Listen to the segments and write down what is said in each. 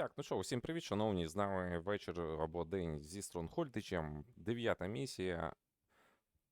Так, ну що, усім привіт, шановні. З нами вечір або день зі Стронгольдичем. Дев'ята місія.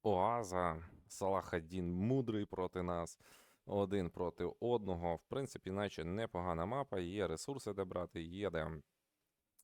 Оаза, Салахаддін мудрий проти нас. Один проти одного. В принципі, наче непогана мапа, є ресурси, де брати, є де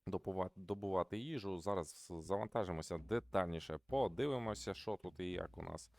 добувати, добувати їжу. Зараз завантажимося детальніше, подивимося, що тут і як у нас.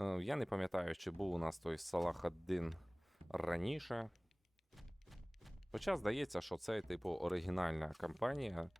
Е, Я не пам'ятаю, чи був у нас той Салахаддин раніше. Хоча здається, що це типу оригінальна кампанія,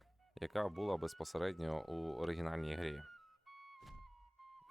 яка була безпосередньо у оригінальній грі.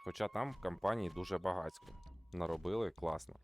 Хоча там кампаній дуже багатько. Наробили класно.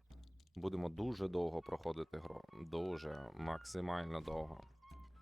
Будемо дуже довго проходити гру. Дуже максимально довго.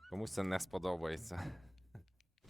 Комусь це не сподобається.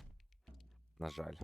На жаль.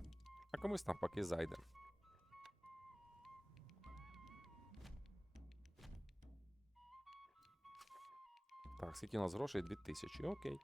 А комусь навпаки зайде. Так, скільки у нас грошей? 2000. Окей.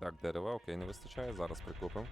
Так, дерева, окей, не вистачає. Зараз прикупимо.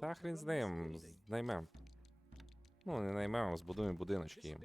Та хрін з ним, building. наймем. Ну, не наймемо, збудуємо будиночки.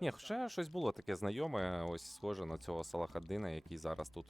Ні, хоча щось було таке знайоме, ось схоже на цього Салахаддина, який зараз тут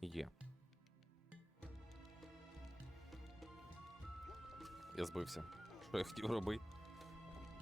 є. Я збився. Що я хотів робити?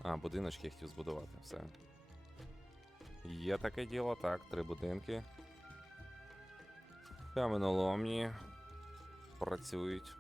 А, будиночки я хотів збудувати, все. Є таке діло, так, три будинки. Каменоломні. Працюють.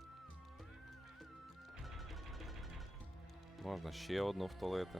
Можна ще одну втулити.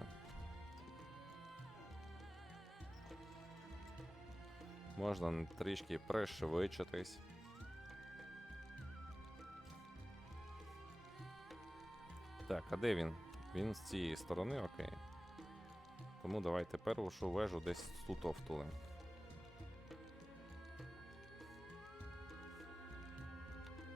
Можна трішки пришвидшитись. Так, а де він? Він з цієї сторони, окей. Тому давайте першу вежу десь тут втулимо.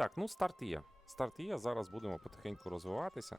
Так, ну старт є. Старт є, зараз будемо потихеньку розвиватися.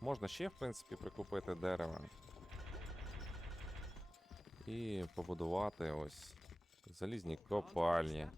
Можна ще, в принципі, прикупити дерева. І побудувати ось залізні копальні.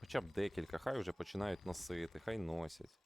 Хоча б декілька, хай вже починають носити, хай носять.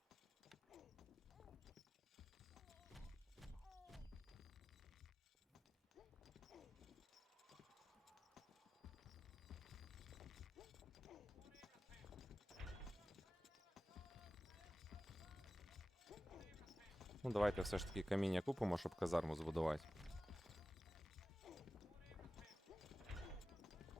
Давайте все ж таки каміння купимо, щоб казарму збудувати.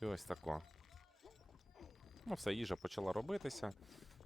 І ось тако. Ну, все, їжа почала робитися.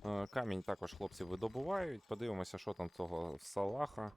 Е, Камінь також хлопці видобувають. Подивимося, що там того салаха,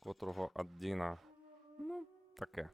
котрого Аддіна. Ну, таке.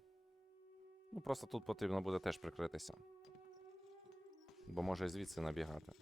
Ну, просто тут потрібно буде теж прикритися. Бо може звідси набігати.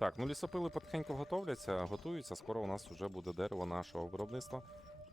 Так, ну лісопили потихеньку готовляться, готуються. Скоро у нас вже буде дерево нашого виробництва.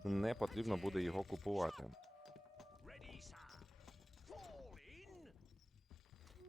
Не потрібно буде його купувати.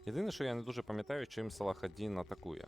Єдине, що я не дуже пам'ятаю, чим Салахаддін атакує.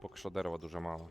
Поки що дерева дуже мало.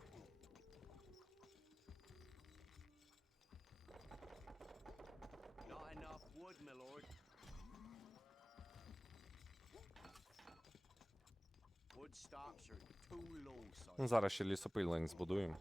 Ну, зараз ще лісопилень збудуємо.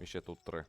І ще тут три.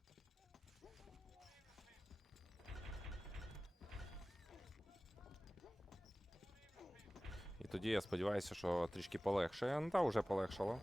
Тоді я сподіваюся, що трішки полегшає. Ну, та вже полегшало.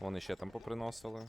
Вони ще там поприносили.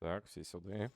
Так, всі сюди.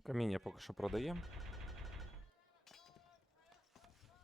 Ну, Каміння поки що продаємо.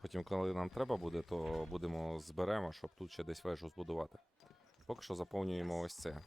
Потім, коли нам треба буде, то будемо зберемо, щоб тут ще десь вежу збудувати. Поки що заповнюємо ось це.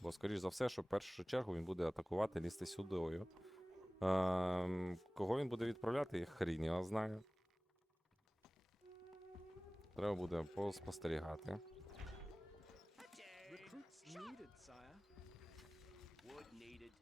Бо, скоріш за все, що в першу чергу він буде атакувати лізти сюдою. Ем, кого він буде відправляти, я хрін його знаю. Треба буде поспостерігати. Attain. Recruits needed, sire. Wood needed.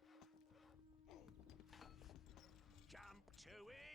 Jump to it.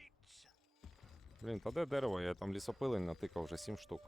Блін, та де дерево? Я там лісопилень натикав вже 7 штук.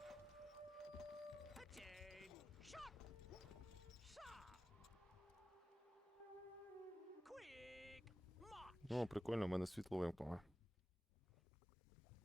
Ну, прикольно, в мене світло вимкнуло.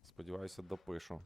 Сподіваюся, допишу.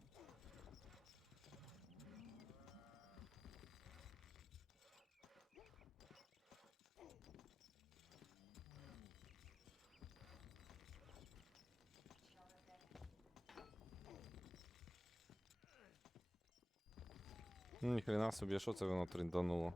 Ну, Ніхрена собі, що це воно триндануло?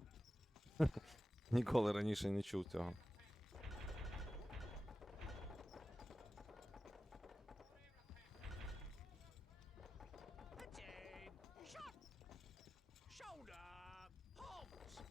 Ніколи раніше не чув цього.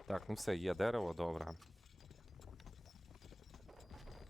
Так, ну все, є дерево, добре.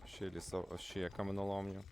Ще лісо, ще каменоломню.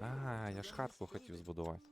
А, я ж хатку хотів збудувати.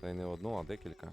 Та й не одну, а декілька.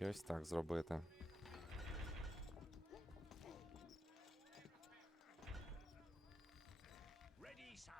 І ось так зробити.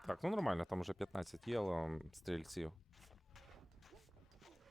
Так, ну нормально, там уже 15 єло м, стрільців.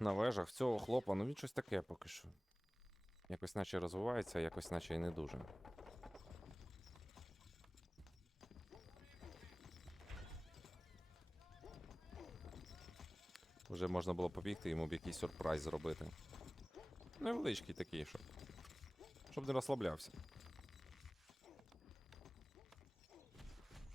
На вежах цього хлопа, ну він щось таке поки що. Якось наче розвивається, а якось наче і не дуже. Вже можна було побігти, йому б якийсь сюрприз зробити. Невеличкий такий, щоб. Щоб не розслаблявся.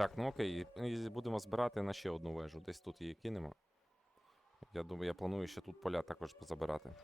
Так, ну окей, і будемо збирати на ще одну вежу. Десь тут її кинемо. Я думаю, я планую ще тут поля також позабирати.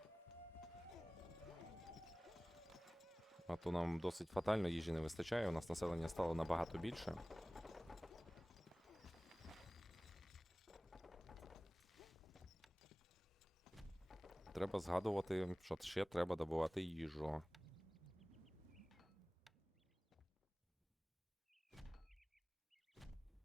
А то нам досить фатально їжі не вистачає, у нас населення стало набагато більше. Треба згадувати, що ще треба добувати їжу.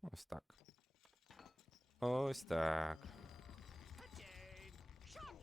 Ось так. Ось так. Attain. Shot.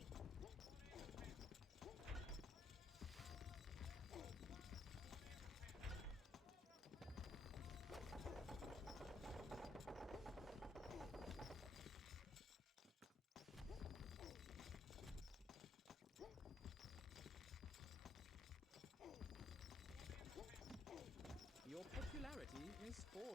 Your popularity is falling.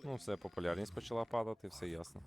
Ну, все, популярність почала падати, все ясно.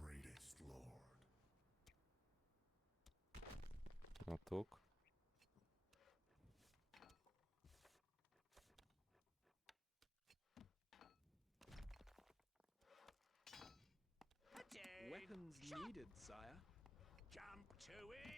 It.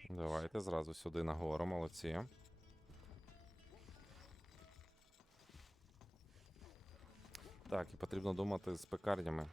Давайте зразу сюди нагору, молодці. Так, і потрібно думати з пекарнями.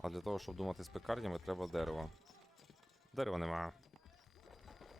А для того, щоб думати з пекарнями, треба дерево. Дерева нема.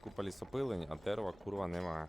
Купа лісопилень, а дерева курва нема.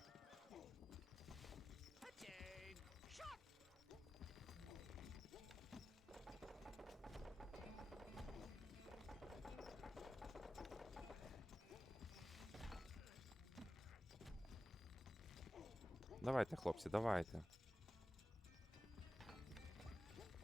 Давайте, хлопці, давайте.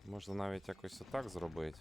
Можна навіть якось отак зробити.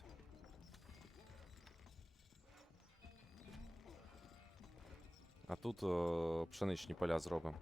А тут о, пшеничні поля зробимо.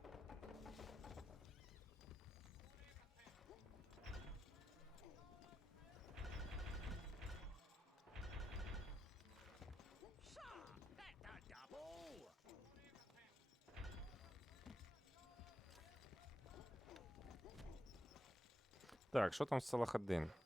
Так, що там Салахаддин? Ну.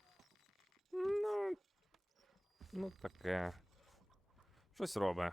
Ну, таке. Щось робить.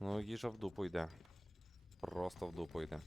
Ну, їжа в дупу йде. Просто в дупу йде.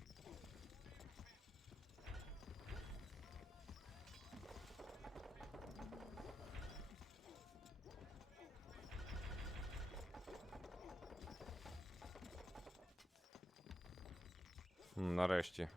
Нарешті.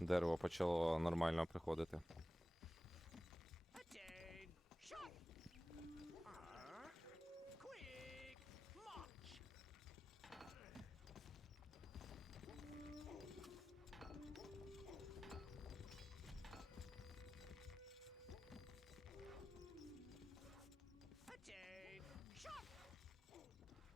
Дерево почало нормально приходити.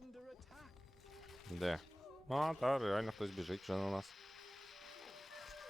Attain. Де? А, та, реально хтось біжить вже на нас.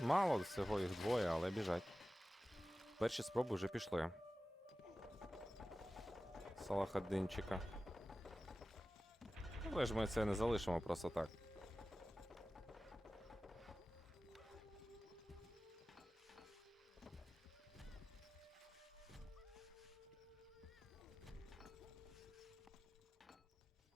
Мало всього їх двоє, але біжать. Перші спроби вже пішли. Салахаддинчика. Але ж ми це не залишимо просто так.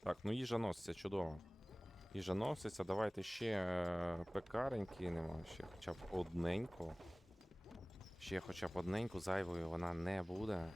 Так, ну їжа носиться, чудово. Їжа носиться, давайте ще е, пекарень кинемо, ще хоча б одненьку. Ще хоча б одненьку зайвою вона не буде.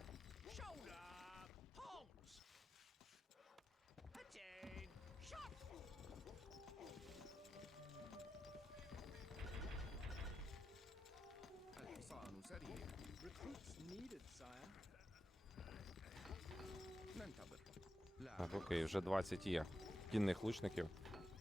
Вже 20 є кінних лучників.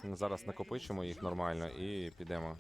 Зараз накопичимо їх нормально і підемо.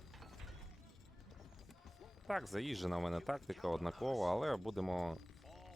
Так, заїжджена в мене тактика однакова, але будемо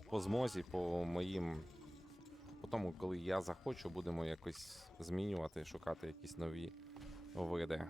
по змозі, по моїм. По тому, коли я захочу, будемо якось змінювати, шукати якісь нові види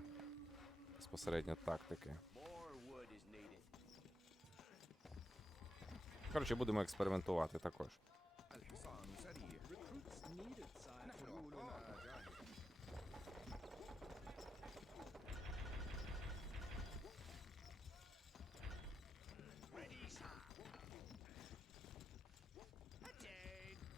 безпосередньо тактики. Коротше, будемо експериментувати також.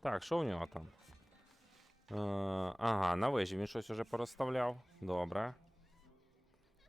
Так, що в нього там? Е, ага, на вежі він щось уже порозставляв. Добре.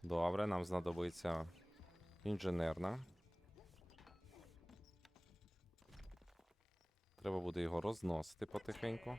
Добре, нам знадобиться інженерна. Треба буде його розносити потихеньку.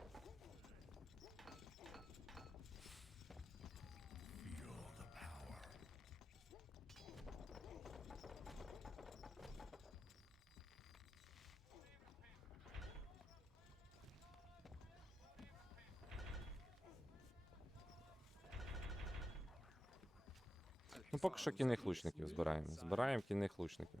Поки що кінних лучників збираємо. Збираємо кінних лучників.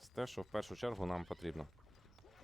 Це те, що в першу чергу нам потрібно.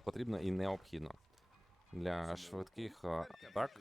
Потрібно і необхідно. Для швидких е, атак,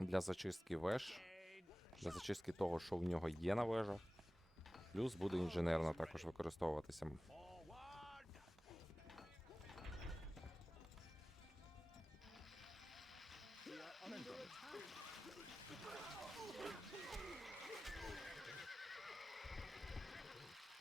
для зачистки веж, для зачистки того, що в нього є на вежах. Плюс буде інженерно також використовуватися.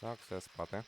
Так, все, спати.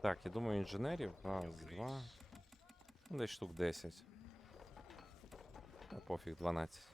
Так, я думаю, інженерів. Раз, два. Ну, десь штук 10. Та пофіг, 12.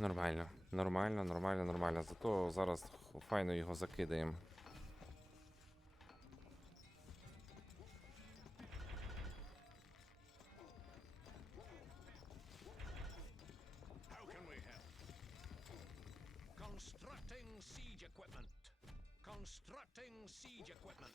Нормально. Нормально, нормально, нормально. Зато зараз файно його закидаємо.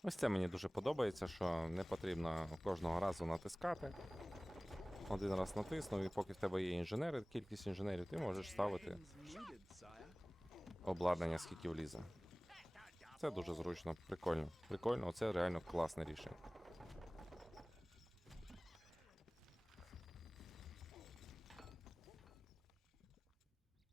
Ось це мені дуже подобається, що не потрібно кожного разу натискати. Один раз натиснув, і поки в тебе є інженери, кількість інженерів, ти можеш ставити обладнання, скільки влізе. Це дуже зручно, прикольно. Прикольно, оце реально класне рішення.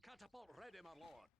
Catapult ready, my lord.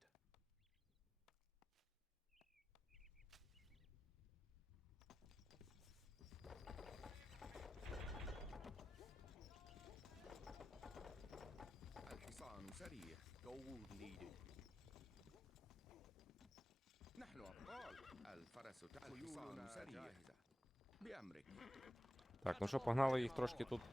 Так, ну що, погнали їх трошки тут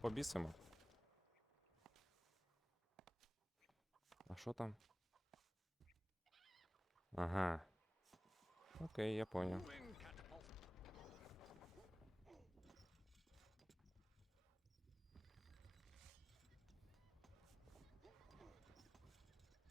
побісимо. А що там? Ага. Окей, я catapult.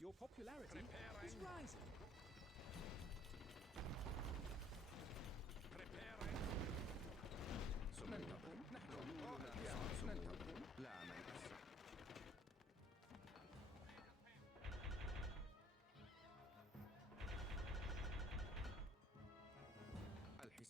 Your popularity is rising.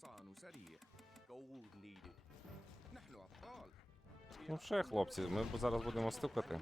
الحصان سريع gold needed نحن أبطال Ну ще, хлопці, ми б зараз будемо стукати.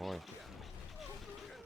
Ой.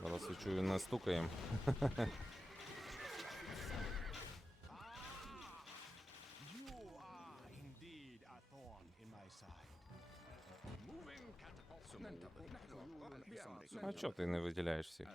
Зараз я чую, не стукаємо. You are indeed a thorn in my side. Moving catapult. ننتظر نحن أبطال بأمرك А чого ти не виділяєш всіх?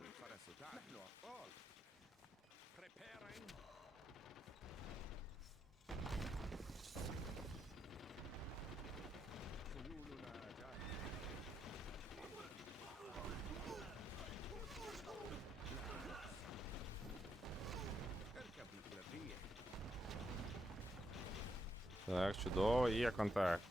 Так, чудово, і є контакт.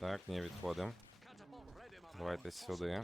Так, не відходимо. Давайте сюди.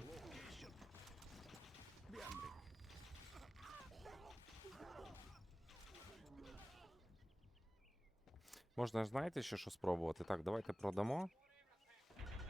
Можна ж знаєте, ще що спробувати? Так, давайте продамо.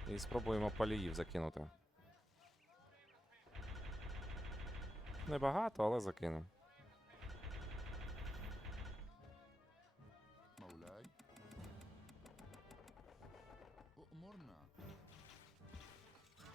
І спробуємо паліїв закинути. Небагато, але закинемо.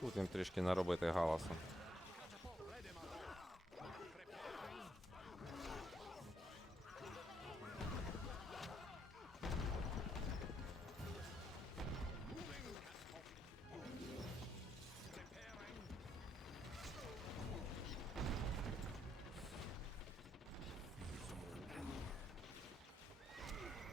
Тут їм трішки наробити галасу.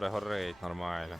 Добре, горить, нормально.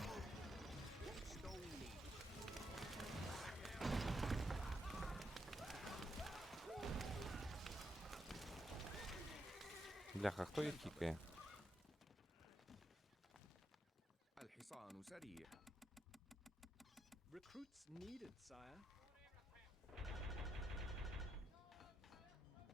Бляха, хто їх кікає? الحصان سريع Recruits needed, sire.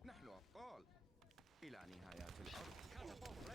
نحن أبطال إلى نهايات الأرض Catapult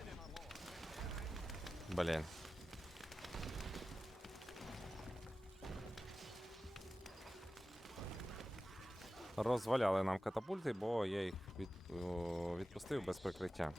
розваляли нам катапульти, бо я їх від, відпустив без прикриття.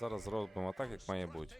Зараз зробимо так, як має бути.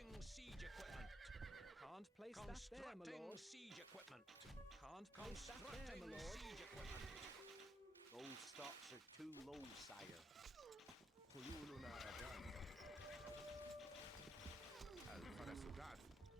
Those stocks are too low, sire. Kuyuluna done.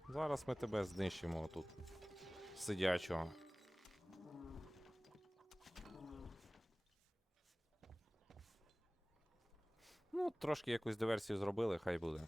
Зараз ми тебе знищимо тут. Сидячого. Ну, трошки якусь диверсію зробили, хай буде.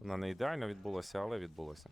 Вона не ідеально відбулася, але відбулося.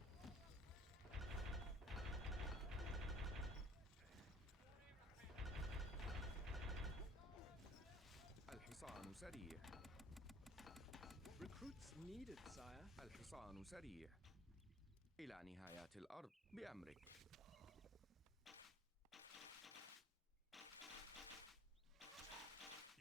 Recruits needed, sire. Al-Hassan Usariye. إلى نهايات الأرض بأمرك.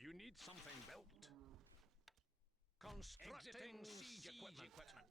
You need something built. Constructing siege, equipment.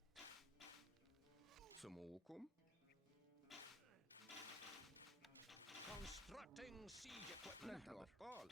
سموكم Constructing siege equipment. نحن أبطال.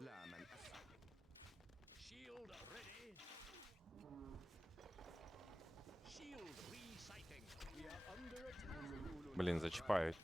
لا من أسفل. Shield ready. Shield resighting. Блін, зачіпають.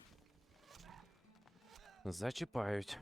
Зачіпають.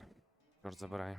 Чорт забирай.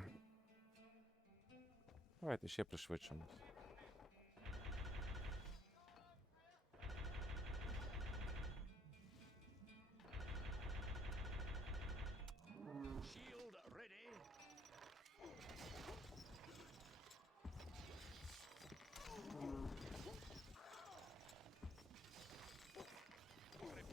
Давайте ще пришвидшимо.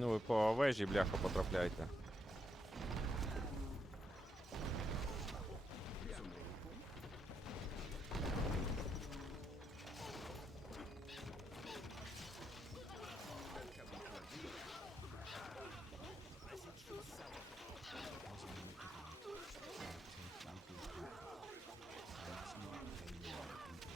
Ну ви по вежі, бляха, потрапляйте.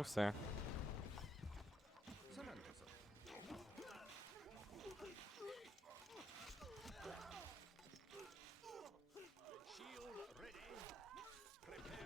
Ну все.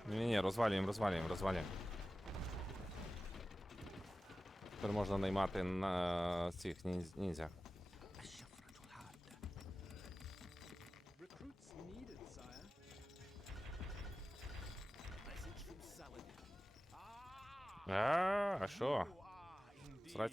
Ні-ні, розвалюємо, розвалюємо, розвалюємо. Тепер можна наймати на э, цих ніндзя.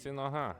Indeed нога.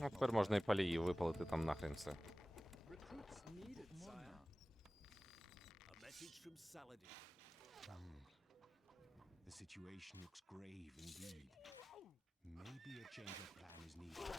Ну, тепер можна і палії випалити там нахрен все. Um, the situation looks grave indeed. Maybe a change of plan is needed.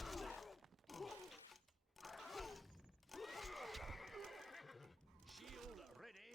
Shield ready.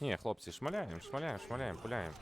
Ні, хлопці, шмаляємо, шмаляємо, шмаляємо, пуляємо.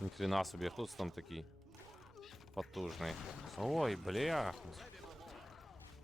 Ніхрена собі, хто це там такий потужний. Ой, бля.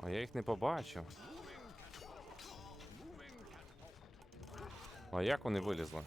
А я їх не побачив. А як вони вилізли?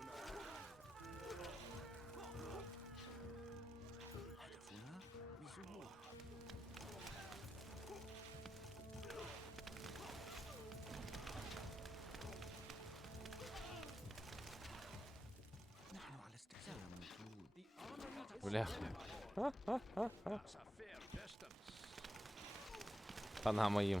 пана моїм.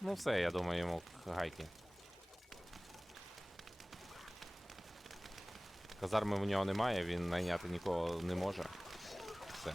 Ну все, я думаю, йому гайки. Казарми в нього немає, він найняти нікого не може. Все.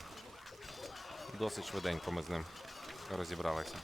Досить швиденько ми з ним розібралися.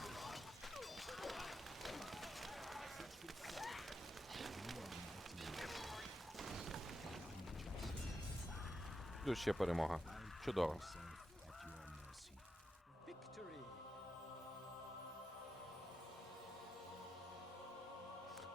Тут ще перемога. Чудово.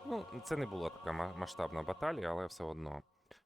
Ну, це не була така масштабна баталія, але все одно.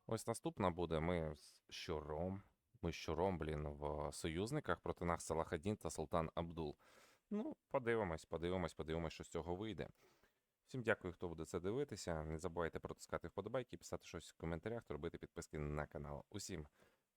Ось наступна буде. Ми з щуром. Ми з щуром, блін, в союзниках проти нас Салахадін та Султан Абдул. Ну, подивимось, подивимось, подивимось, що з цього вийде. Всім дякую, хто буде це дивитися. Не забувайте протискати вподобайки, писати щось в коментарях та робити підписки на канал. Усім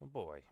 бувай!